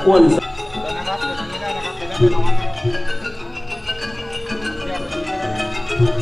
ท่านอนุชิดาอ้วนนะครับเดี๋ยวนี้ได้นะครับเดี๋ยวได้ไม่ร้อนนะครับแยกไปนี้ได้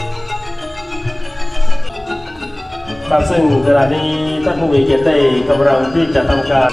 ครับซึ่งขณะนี้ท่านผู้มีเกียรติได้กำลังที่จะทำการ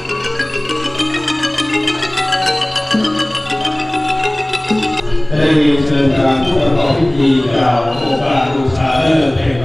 ได้เรียนเชิญการผู้ประกอบพิธีกล่าวโอกาสบูชาเลิกษ์เป็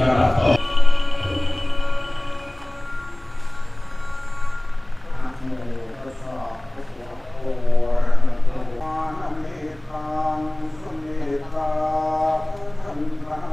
ทังสมเมตาทันตา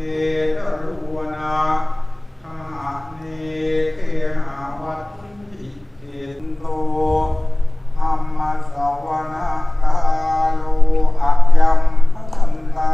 เอตรุวนาคาเนเคหาวัตถิเกนโตอัมมัสวนะกาโลอะยัมพันตา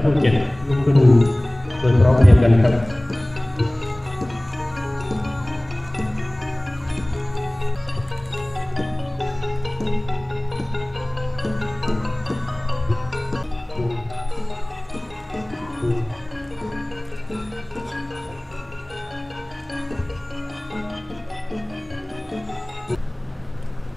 เชิญท่นผู้เจ็ดรติลุกขึ้นโดยพร้อมเพรียงกันครับ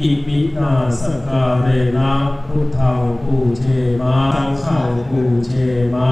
อิมินาสการเรนะพุทธังปูเชมาสังฆังปูเชมา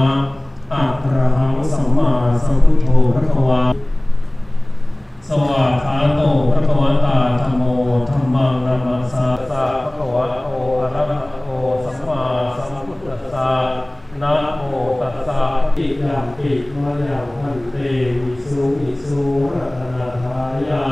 อะระหังสัมมาสัมพุทโธพระวาสวากขาโตพระวตาธรรมโมธรรมังนามัสสะสะพระกวะโตอะระหะโตสัมมาสัมพุทธัสสะนะโมตัสสะอิยัมปิมะยังพันเตวิสุวิสุรัตนาทายา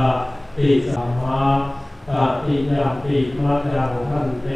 ติสัมมา ตติยาติมะยังพันเต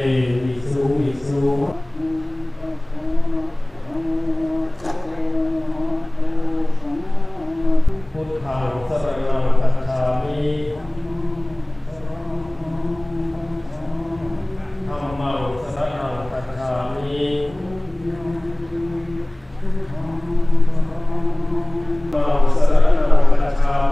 วิสุวิสุ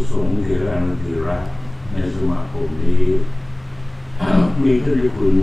ผู้สงฆ์เทรานุเทระในสมาคมนี้ มีท่านเจ้าคุณ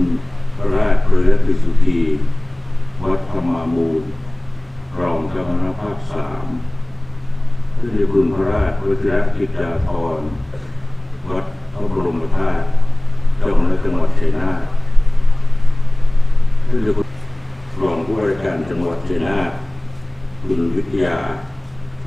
พระราชพระภิกษุธีวัดธรรมามูลรองเจ้าคณะภาคสามท่านเจ้าคุณพระราชวชิรกิจจาภรวัดพระบรมธาตุเจ้าคณะจังหวัดชัยนาทท่านเจ้าคุณรองผู้ว่าราชการจังหวัดชัยนาทคุณวิทยา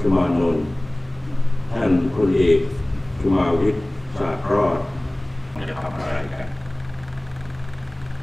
สมานนท์ ท่านพลเอกชุมาวิทย์สาครอดจะทำอะไรกัน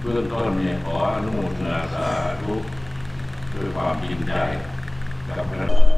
เบื้องต้นเนี่ยขออนุโมทนาสาธุด้วยความยินใจกับพระ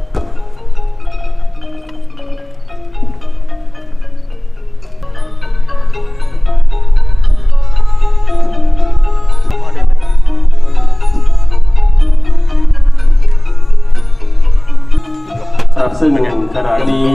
ขณะนี้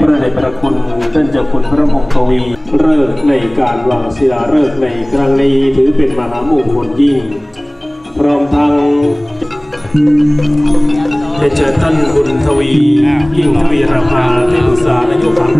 พระเดชพระคุณท่านเจ้าคุณพระมงคลทวีเลิกษ์ในการวางศิลาฤกษ์ในครั้งนี้ถือเป็นมหามงคลยิ่ง พร้อมทั้งได้เชิญท่านบุญทวียิ่งทวีราภาที่ปรึกษานายกฝั่ง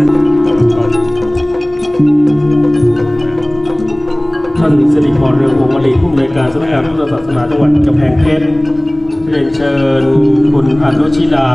ท่านสิริพรเรืองวงศ์วลีผู้อำนวยการสำนักงานพุทธศาสนาจังหวัดกำแพงเพชรเรียนเชิญคุณอนุชิดา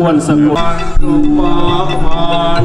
อ้วนสกุลตุมาหาน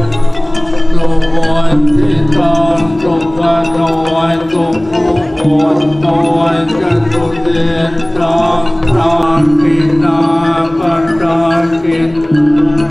ตุวันที่ทองตุกะโดยตุกุโอนโดยกันตุเดนทองทองกินาปันดากิน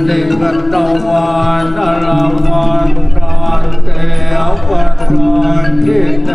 เดกันตะวันอลาวันตานเตอปันดานที่เต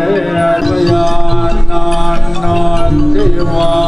พยานานนานที่วา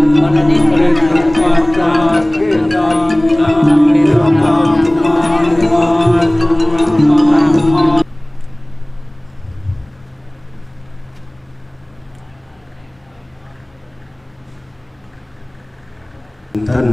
ท่าน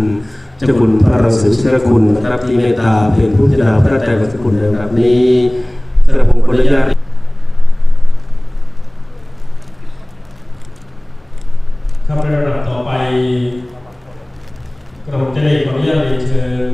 เจ้าคุณพระรังสีเชรคุณนะครับที่เมตตาเป็นผู้จารณาพระราชวัสกุลในแบบนี้กระผมขออนุญาตครับในระดับต่อไปกระผมจะได้ขออนุญาตเรียนเชิญ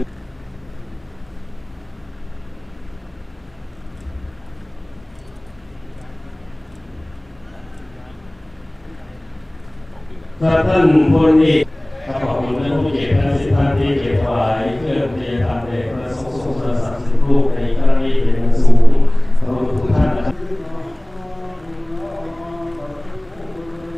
ครับท่านพลเอก ขอบคุณท่านผู้เกียรติท่านสิทธิ์ท่านที่เกียรติถวายเครื่องปฏิญาณแด่พระสงฆ์ทรงสามสิบรูปในครั้งนี้เป็นสูงขอบคุณทุกท่านนะ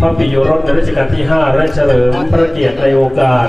พระปิยรสในรัชกาลที่ 5 และเฉลิมพระเกียรติในโอกาส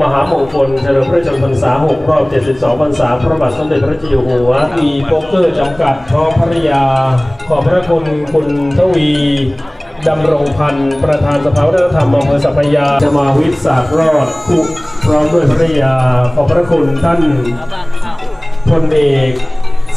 มหามงคลเฉลิมพระชนมพรรษา 6 รอบ 72 พรรษา พระบาทสมเด็จพระเจ้าอยู่หัว มีโป๊กเกอร์จำกัดทอภรยา ขอบพระคุณคุณทวีดำรงพันธ์ประธานสภาวัฒนธรรมอำเภอสัพยาจะมาวิศาสตร์รอดคุพร้อมด้วยภรรยา ขอบพระคุณท่านพลเอก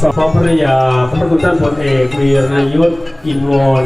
สพร้อมภรรยาพระคุณท่านพลเอกวีรยุทธ์อินวร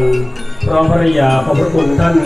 พร้อมภรรยาพระคุณท่าน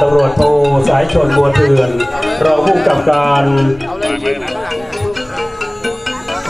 ตำรวจโทสายชนบัวเถื่อน เราผู้กับการ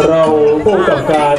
เราผู้กับการ